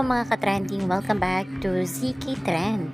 mga ka-trending, welcome back to ZK Trend.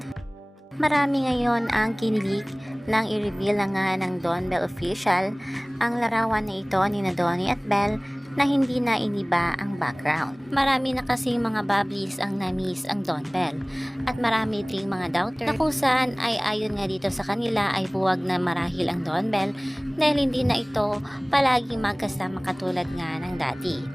Marami ngayon ang kinilig nang i-reveal na nga ng Don Bell official ang larawan na ito ni na at Bell na hindi na iniba ang background. Marami na kasi mga bablis ang na-miss ang Don Bell at marami ding mga doubters na kung saan ay ayon nga dito sa kanila ay buwag na marahil ang Don Bell dahil hindi na ito palaging magkasama katulad nga ng dati.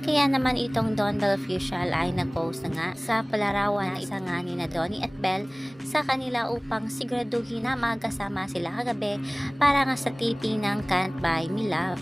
Kaya naman itong Don Bell official ay nag-post na nga sa palarawan na isa nga ni na Donnie at Bell sa kanila upang siguraduhin na magkasama sila kagabi para nga sa taping ng Can't Buy Me Love.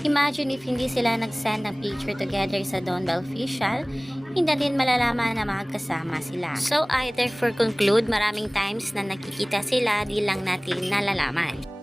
Imagine if hindi sila nag-send ng picture together sa Don Bell official, hindi din malalaman na magkasama sila. So either for conclude, maraming times na nakikita sila, di lang natin nalalaman.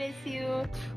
Miss you.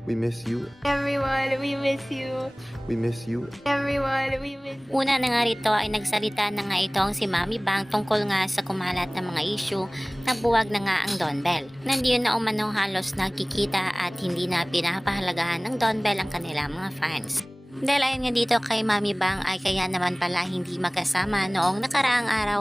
We miss you. Everyone, we miss you. We miss you. Everyone, we miss you. Una na nga rito ay nagsalita na nga itong si Mami Bang tungkol nga sa kumalat na mga issue na buwag na nga ang Don Bell. Nandiyon na umano halos nakikita at hindi na pinapahalagahan ng Don Bell ang kanilang mga fans. Dahil ayon nga dito kay Mami Bang ay kaya naman pala hindi magkasama noong nakaraang araw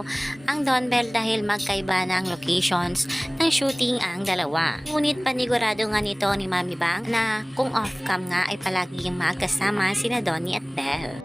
ang Don Bell dahil magkaiba ng locations ng shooting ang dalawa. Ngunit panigurado nga nito ni Mami Bang na kung off-cam nga ay palaging magkasama sina Donnie at Bell.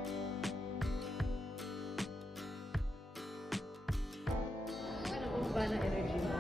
Ano ba na energy mo?